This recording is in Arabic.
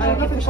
أنا كنت مش